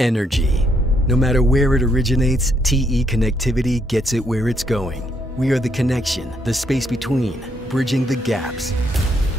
Energy. No matter where it originates, TE Connectivity gets it where it's going. We are the connection, the space between, bridging the gaps.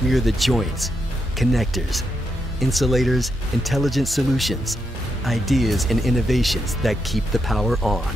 We are the joints, connectors, insulators, intelligent solutions, ideas and innovations that keep the power on.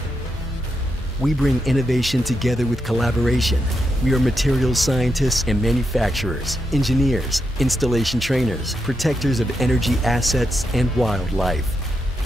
We bring innovation together with collaboration. We are materials scientists and manufacturers, engineers, installation trainers, protectors of energy assets and wildlife.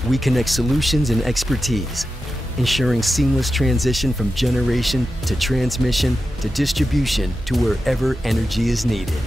We connect solutions and expertise, ensuring seamless transition from generation to transmission to distribution to wherever energy is needed.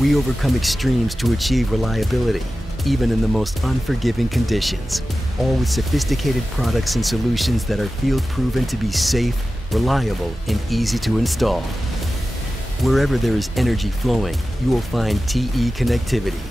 We overcome extremes to achieve reliability, even in the most unforgiving conditions, all with sophisticated products and solutions that are field proven to be safe, reliable, and easy to install. Wherever there is energy flowing, you will find TE connectivity,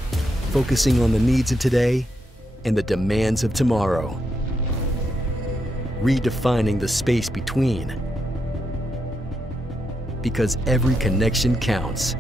focusing on the needs of today and the demands of tomorrow. Redefining the space between. Because every connection counts.